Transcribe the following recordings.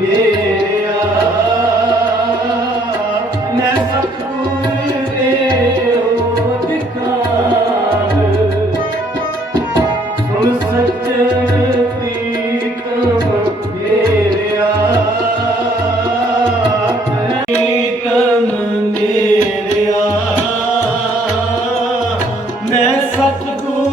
Yeah.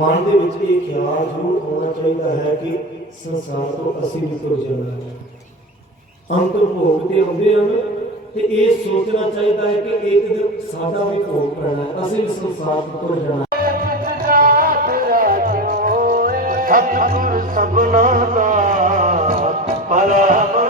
ਮਨ ਦੇ ਵਿੱਚ ਇਹ ਖਿਆਲ ਜ਼ਰੂਰ ਹੋਣਾ ਚਾਹੀਦਾ ਹੈ ਕਿ ਸੰਸਾਰ ਤੋਂ ਅਸੀਂ ਵੀ ਜਾਣਾ ਹੈ। ਅੰਤ ਭੋਗ ਤੇ ਆਉਂਦੇ ਹਨ ਤੇ ਇਹ ਸੋਚਣਾ ਚਾਹੀਦਾ ਹੈ ਕਿ ਇੱਕ ਦਿਨ ਸਾਡਾ ਵੀ ਭੋਗ ਪੈਣਾ ਹੈ, ਅਸੀਂ ਸੰਸਾਰ ਤੋਂ ਤੁਰ ਜਾਣਾ ਸਤਿਗੁਰ ਸਭਨਾ ਦਾ ਪਰਾ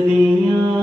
ਵਿਸਰੀਆਂ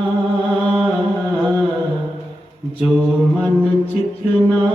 ਜੋ ਮਨ ਚਿਤਨਾ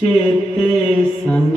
ਚੇਤੇ ਸਨ।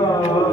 아.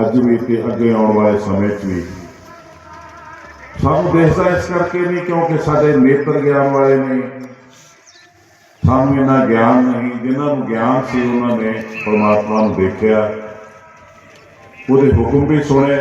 ਅੱਜ ਵੀ ਤੇ ਅੱਗੇ ਆਉਣ ਵਾਲੇ ਸਮੇਂ 'ਚ ਵੀ। ਸਾਨੂੰ ਦੇਸਦਾ ਇਸ ਕਰਕੇ ਨਹੀਂ ਕਿਉਂਕਿ ਸਾਡੇ ਨੇਤਰ ਗਿਆਨ ਵਾਲੇ ਨਹੀਂ ਸਾਨੂੰ ਇਹਨਾਂ ਗਿਆਨ ਨਹੀਂ, ਜਿਨ੍ਹਾਂ ਨੂੰ ਗਿਆਨ ਸੀ ਉਹਨਾਂ ਨੇ ਪਰਮਾਤਮਾ ਨੂੰ ਦੇਖਿਆ। ਉਹਦੇ ਹੁਕਮ ਵੀ ਸੁਣੇ।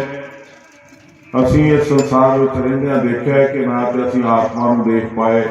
ਅਸੀਂ ਇਸ ਸੰਸਾਰ ਵਿੱਚ ਰਹਿੰਦਿਆਂ ਦੇਖਿਆ ਕਿ ਨਾ ਤੇ ਅਸੀਂ ਆਤਮਾ ਨੂੰ ਦੇਖ ਪਾਏ,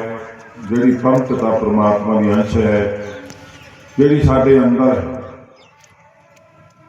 ਜਿਹੜੀ ਪੰਥ ਦਾ ਪਰਮਾਤਮਾ ਦੀ ਅੰਸ਼ ਹੈ, ਜਿਹੜੀ ਸਾਡੇ ਅੰਦਰ ਹੈ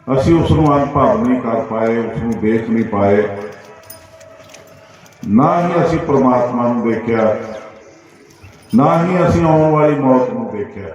ਅਸੀਂ ਉਸ ਨੂੰ ਅਨੁਭਵ ਨਹੀਂ ਕਰ ਪਾਏ, ਉਸ ਨੂੰ ਦੇਖ ਨਹੀਂ ਪਾਏ। ਨਾ ਹੀ ਅਸੀਂ ਪ੍ਰਮਾਤਮਾ ਨੂੰ ਦੇਖਿਆ ਨਾ ਹੀ ਅਸੀਂ ਆਉਣ ਵਾਲੀ ਮੌਤ ਨੂੰ ਦੇਖਿਆ